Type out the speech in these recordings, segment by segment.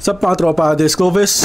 What's up mga tropa? This is Clovis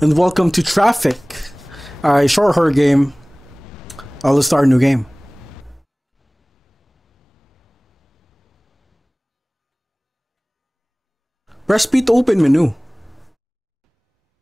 and welcome to Traffic. I short horror game. I'll start a new game. Press P to open menu.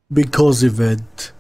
Because event.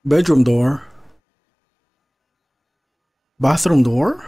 Bedroom door. Bathroom door.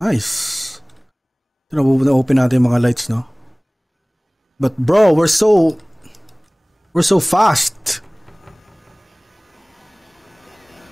Nice. Ito na open natin yung mga lights, no? But bro, we're so... We're so fast.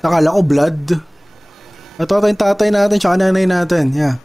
Nakala ko blood. Ito ito yung tatay natin tsaka nanay natin. Yeah.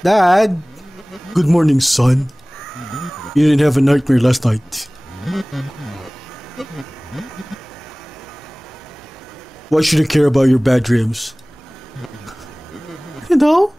Dad! Good morning, son. You didn't have a nightmare last night. Why should I care about your bad dreams? You know?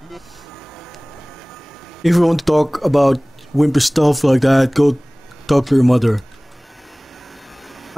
If you want to talk about wimpy stuff like that, go talk to your mother.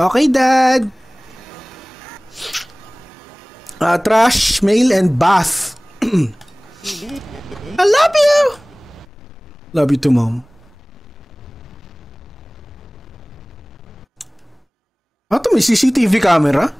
Okay, Dad. Uh, trash, mail, and bath. I love you! Love you too, Mom. Ah, ito may CCTV camera?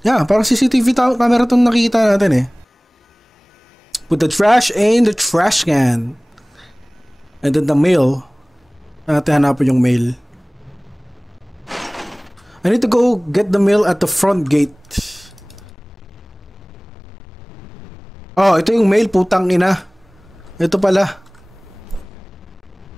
Yeah, parang CCTV camera itong nakita natin eh. Put the trash in the trash can. And then the mail. Natin hanapin yung mail. I need to go get the mail at the front gate. Oh, ito yung mail, putang ina. Ito pala.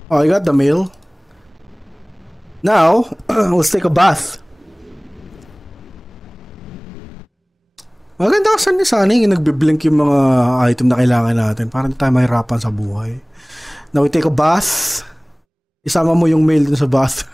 Oh, I got the mail. Now, let's take a bath. Maganda kasi sana yung nagbiblink yung mga item na kailangan natin para hindi tayo mahirapan sa buhay. Now we take a bath. Isama mo yung mail dun sa bath.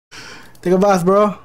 take a bath, bro.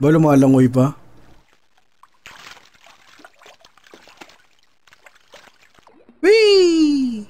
Ba lumalangoy pa? Whee!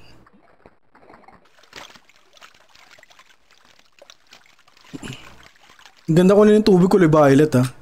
Ang ganda ko na yung tubig kulay violet ah.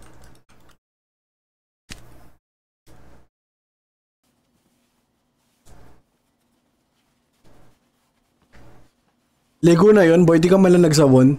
Ligo na yon boy, di ka malang nagsabon.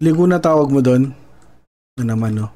Ligo na tawag mo doon. Na naman no.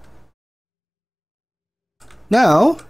Now,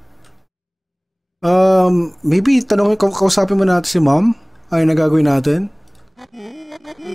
um, maybe tanongin, kausapin mo natin si mom. Ay, nagagawin natin.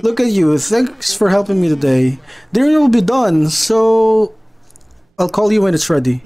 Look at you. Thanks for helping me today. Dinner will be done, so I'll call you when it's ready.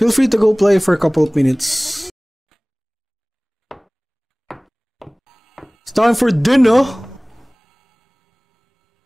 Feel free to go play for a couple of minutes. It's time for dinner.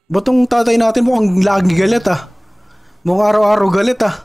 Batong tatay natin mukhang lagi galit ah. Mukhang araw-araw galit ah.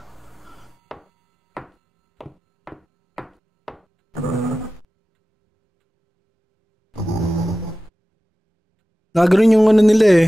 Naganoon yung ano nila eh.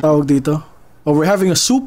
Tawag dito. Oh, we're having a soup.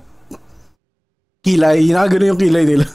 Kilay. Naganoon yung kilay nila.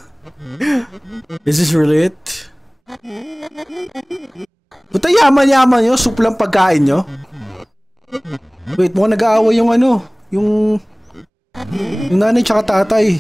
Is this really it? Puta yaman-yaman nyo. Soup lang pagkain nyo. Wait, mukhang nag-aaway yung ano. Yung... Yung nanay tsaka tatay.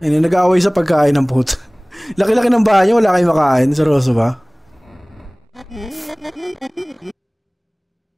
Ayun, nag-aaway sa pagkain ng puta. Laki-laki ng bahay nyo. Wala kayong makain. Seryoso ba?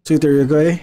There you go, eh?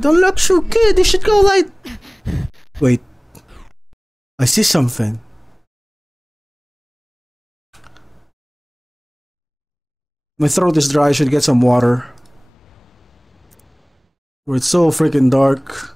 Don't look so good. You should go like... Wait. I see something. My throat is dry. I should get some water. Where it's so freaking dark.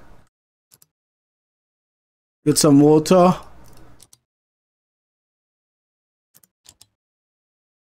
Get some water.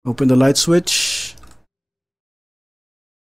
Open the light switch.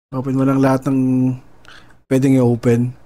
Open mo lang lahat ng pwedeng i-open.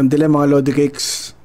Ang dilim mga lodi cakes.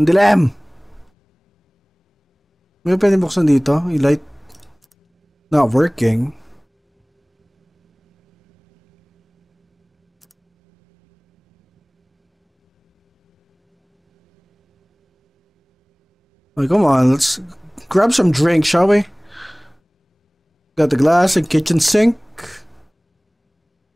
Ang dilim! May pwedeng buksan dito? I-light. Not working. Oh, come on, let's grab some drink, shall we? Got the glass and kitchen sink.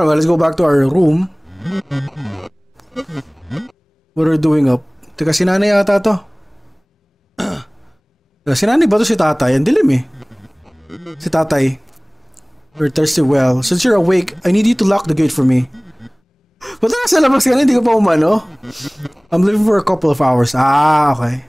Alright, let's go back to our room. What are doing up? Teka, si nanay yata to. Teka, si nanay ba to si tatay? Ang dilim eh. Si tatay. You're thirsty well. Since you're awake, I need you to lock the gate for me. Ba't nasa labas ka? Hindi ka pa umano? I'm leaving for a couple of hours. Ah, okay.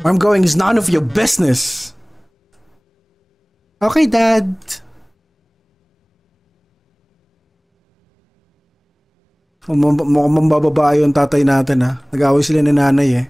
Where I'm going is none of your business. Okay, Dad. Mukhang mambababa yung tatay natin ha. Nag-away sila ni nanay eh.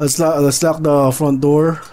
Let's lock, let's lock the front door.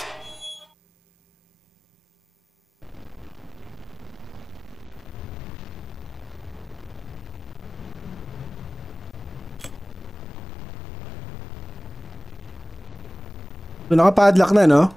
So, nakapadlock na, no?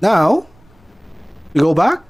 Now, we go back.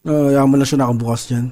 uh, yan mo na siya nakabukas dyan.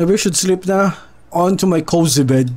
Maybe I should sleep na onto my cozy bed.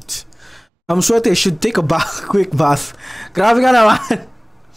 I'm sweaty. I should take a bath, quick bath. Grabe ka naman.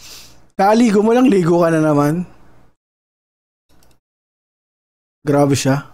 Kaligo mo lang, ligo ka na naman. Grabe siya.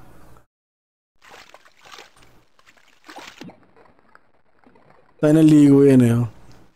Tayo ng ligo yan eh.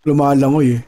Lumalangoy eh.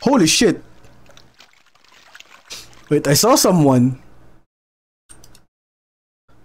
Holy shit! Wait, I saw someone.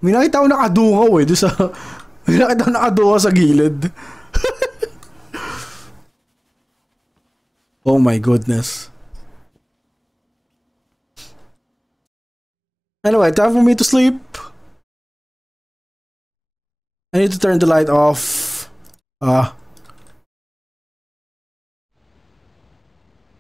May nakita ko nakadungaw eh. Doon sa... May nakita ko nakadungaw sa gilid. Oh my goodness. Anyway, time for me to sleep. I need to turn the light off. Ah. Uh,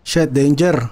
shit, danger.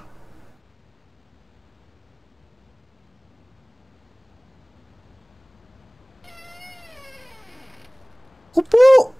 Upo!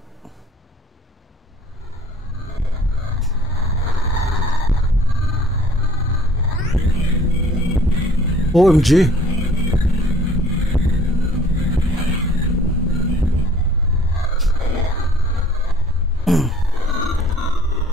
OMG.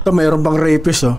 Ito, mayroon bang rapist, oh?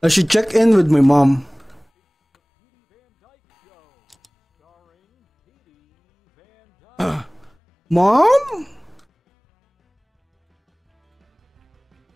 I should check in with my mom. Mom?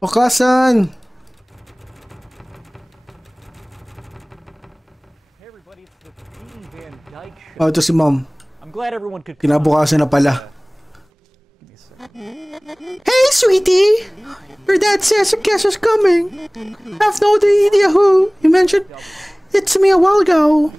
Wakasan! Oh, ito si mom. I'm glad everyone could Kinabukasan na pala. Hey, sweetie! Your dad says a guest is coming. I've no idea who. You mentioned it to me a while ago.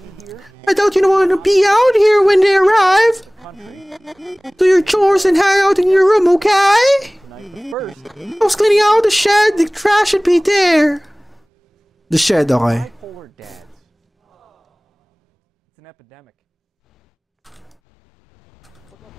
I thought you don't want to be out here when they arrive. Do your chores and hang out in your room, okay? I was cleaning out the shed. The trash should be there. The shed, okay.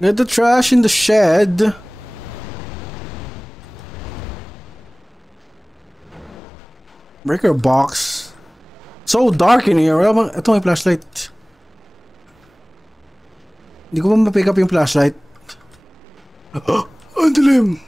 Get the trash in the shed. Breaker box. So dark in here. Wala bang... Ito may flashlight. Hindi ko ba ma-pick up yung flashlight? Ang dilim!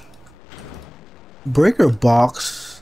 Breaker box?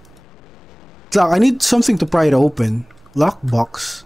Like, I need something to pry it open. Lock box.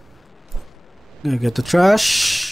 Gonna get the trash.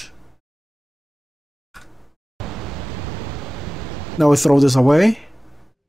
Now we throw this away.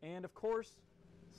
And of course,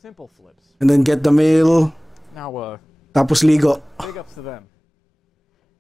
simple flips. And then get the mail. Now, uh, Tapos ligo. big ups to them.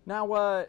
Now, uh,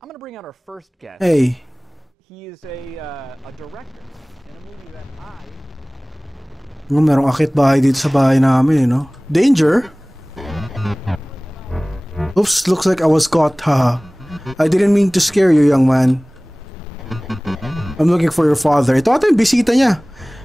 I'm gonna bring out our first guest. Hey. He is a uh, a director in a movie that I Oh, merong akit bahay dito sa bahay namin, eh, no? Danger? Oops, looks like I was caught, haha. I didn't mean to scare you, young man. I'm looking for your father. Ito ata yung bisita niya.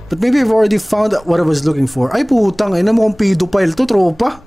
But maybe I've already found what I was looking for. Ay putang, ina mo kung pedophile to, tropa.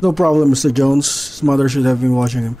No problem, Mr. Jones. His mother should have been watching him.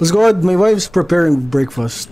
Let's go ahead. My wife's preparing breakfast.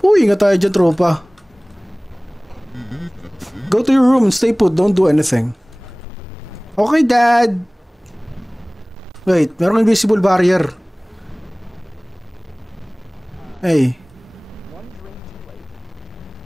Uy, nga tayo dyan, tropa. Go to your room and stay put. Don't do anything. Okay, Dad. Wait, merong invisible barrier. Hey,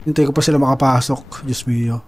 hintay ko pa sila makapasok. Diyos mio.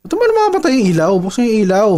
Ba't naman mamamatay yung ilaw? Buksan yung ilaw.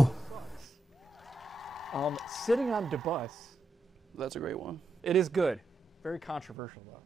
Um, sitting on the bus. That's a great one. It is good. Very controversial though.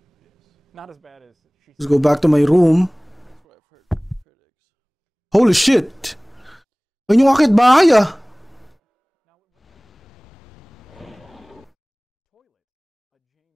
Not as bad as Let's go back to my room. Holy shit! Ayun yung akit bahay ah!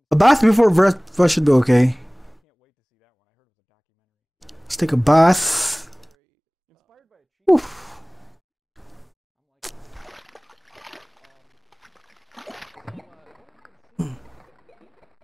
A bath before breakfast should be okay. Let's take a bath. Oof.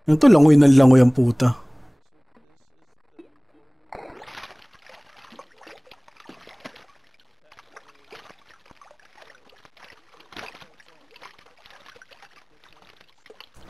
Ano to? Langoy na langoy ang puta.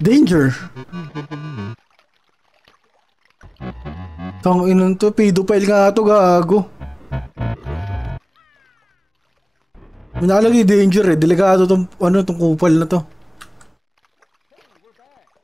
Danger! Tang inan to, pedophile nga to, gago. May nakalagay danger eh, delikado tong, ano, tong kupal na to.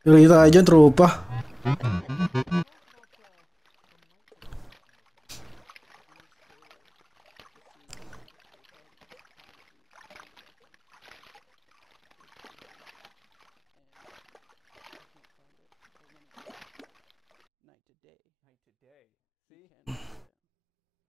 Pero tayo dyan, tropa.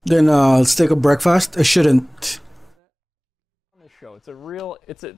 Then uh, let's take a breakfast. I shouldn't. on this show. It's a real. It's a.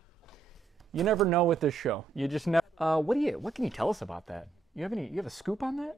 You never know with this show. You just never. Uh, what do you? What can you tell us about that? You have any? You have a scoop on that?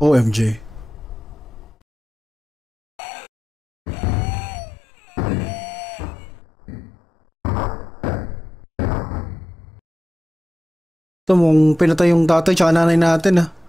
OMG. Ito mong pinatay yung tatay tsaka nanay natin ah.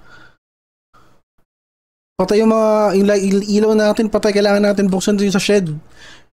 Patay yung mga ila- il- ilaw natin, patay. Kailangan natin buksan din sa shed.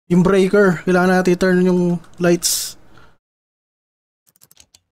Yung breaker. Kailangan natin turn yung lights.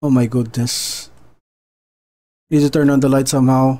Oh my goodness. Need to turn on the light somehow.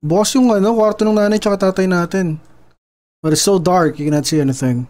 Bukas yung ano, kwarto ng nanay tsaka tatay natin. But it's so dark, you cannot see anything.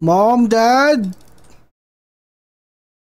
Mom, Dad!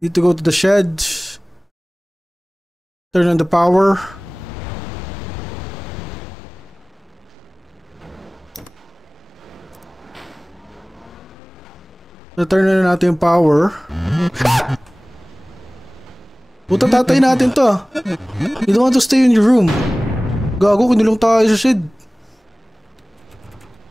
Need to go to the shed. Turn on the power. Na-turn na natin yung power. Puta tatay natin to ah. You don't want to stay in your room. Gago, kinulong tayo sa shed.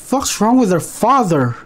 Fuck's wrong with their father?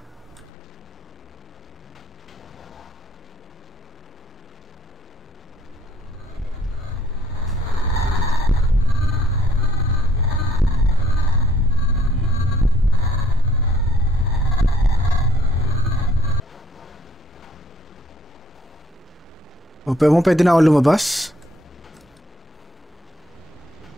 O, pwede mo pwede na ako lumabas?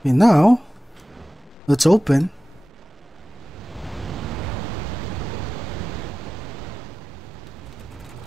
Okay, now, let's open.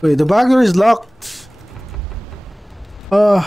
Wait, the back door is locked. Uh,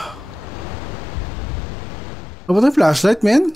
ba yung flashlight, man?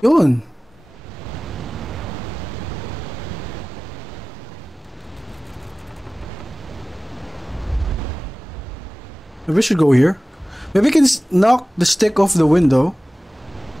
Yun. Maybe we should go here. Maybe we can knock the stick off the window.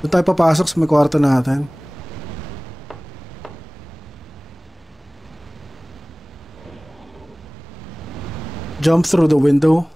Doon tayo papasok sa may kwarto natin. Jump through the window.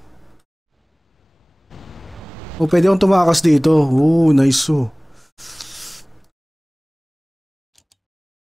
O pwede akong tumakas dito. Oo, nice oh.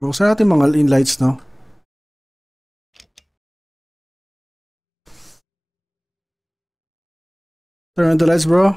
Buksan natin mga in lights, no? Turn on the lights, bro.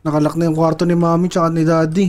Nakalak na yung kwarto ni mami tsaka ni daddy.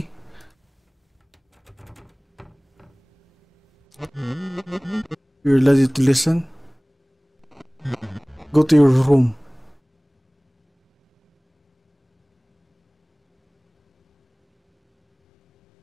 You're ready to listen? Go to your room.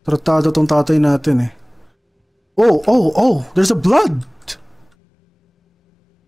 Tratado tong tatay natin eh. Oh, oh, oh! There's a blood!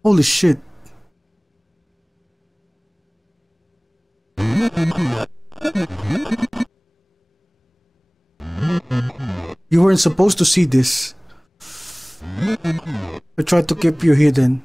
Holy shit. You weren't supposed to see this. I tried to keep you hidden.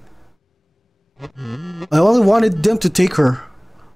I only wanted them to take her.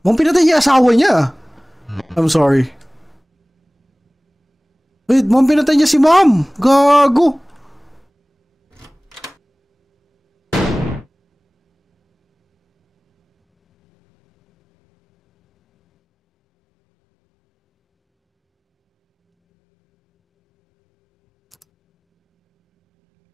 Mong pinatay niya asawa niya. I'm sorry. Wait, mom pinatay niya si mom. Gago.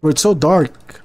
Bro, it's so dark.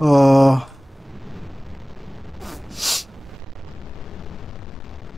Uh,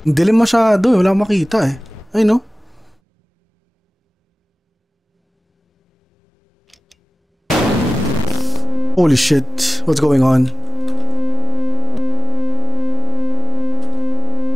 dilim masyado eh. Wala makita eh. Ay no? Holy shit. What's going on?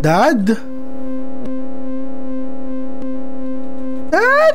Dad? Dad?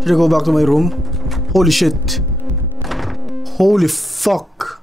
Should I go back to my room? Holy shit. Holy fuck.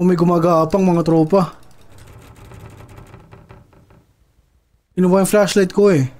Oh, may gumagapang mga tropa. Inuwa yung flashlight ko eh.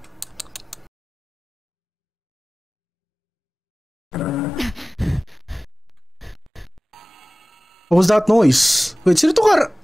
What was that noise? Wait, sino to kar...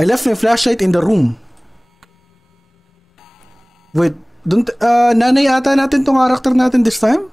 I left my flashlight in the room. Wait, dun, uh, nanay ata natin tong karakter natin this time?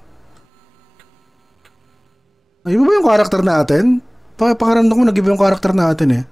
Iba ba yung karakter natin? Pa pakaramdam ko nag-iba yung karakter natin eh.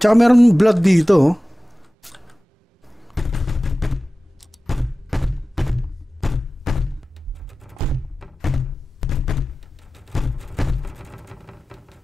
Tsaka meron blood dito.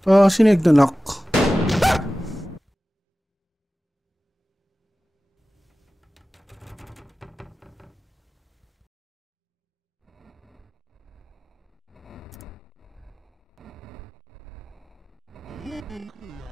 Ah, sino yung nagnanak?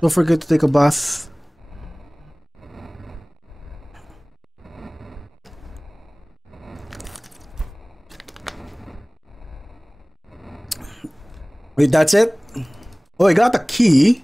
Don't forget to take a bath. Wait, that's it? Oh, I got a key.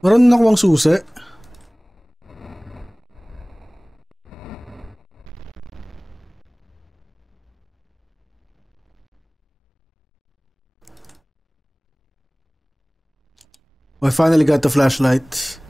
Meron na akong susi. Oh, I finally got the flashlight.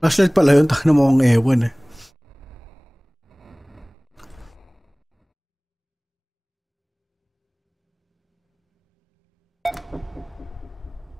Flashlight pala yun, mo akong ewan eh.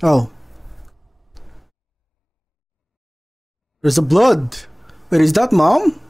Oh. There's a blood. Wait, is that mom?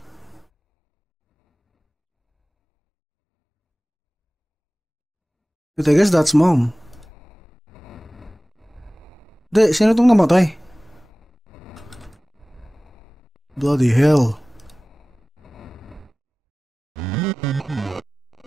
Wait, I guess that's mom. Hindi, sino tong namatay? Bloody hell.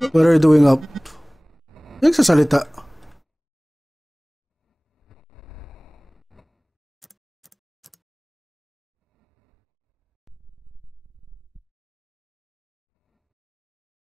What are you doing up? Nagsasalita.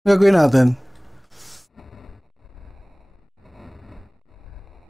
Gagawin natin.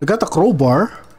I got a crowbar.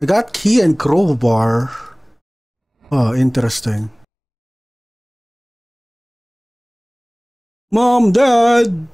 I got key and crowbar. Oh, interesting. Mom, Dad!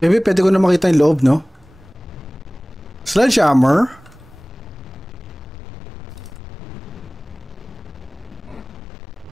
Maybe pwede ko na makita yung loob, no? Sledgehammer.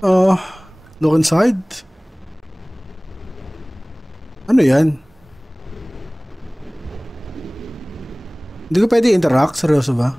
Uh, look inside. Ano yan? Hindi ko pwede interact? Seryoso ba?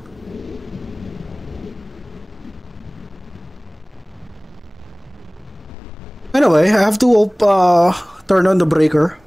Anyway, I have to uh, turn on the breaker.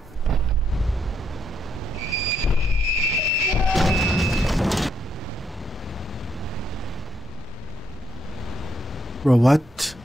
Bro, what?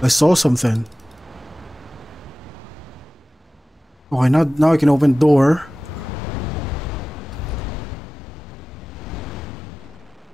I saw something. Okay, now, now I can open door.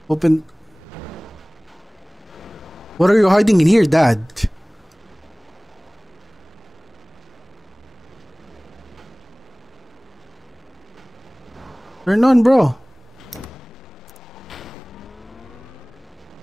Open... What are you hiding in here, Dad? Turn on, bro.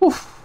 Oof.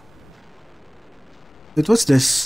Wait, what's this?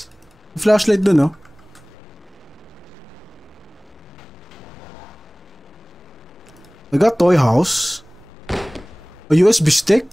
Flashlight dun, no? I got toy house. A USB stick.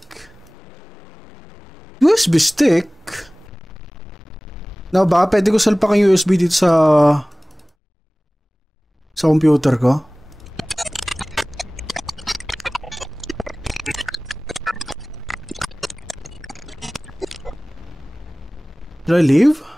USB stick? Na ba, pwede ko salpak ang USB dito sa sa computer ko. Did I leave?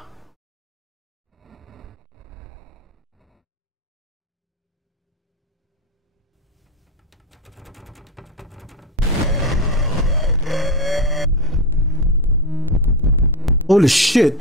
Holy shit.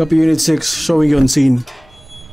Copy Unit 6 showing you on scene.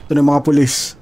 Na yung mga pulis.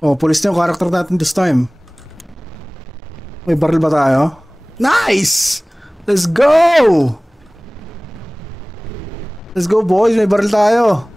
Oh, pulis na yung character natin this time. May barrel ba tayo? Nice! Let's go! Let's go boys, may barrel tayo.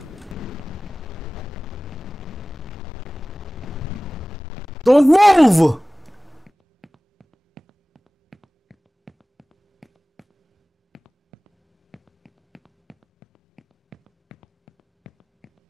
Don't move!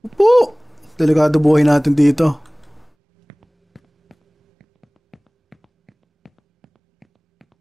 Upo! Delikado buhay natin dito.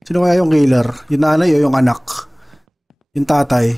Sino kaya yung killer? Yung nanay o yung anak? Yung tatay?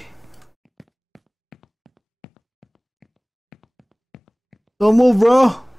Don't move, bro!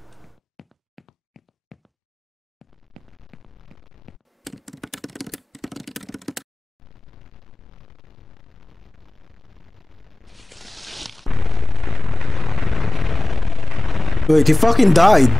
Wait, he fucking died.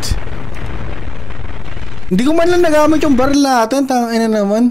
Hindi ko man lang nagamit yung barrel natin. Tangina naman.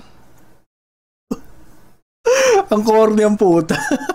ang corny ang puta.